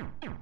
Ow, ow.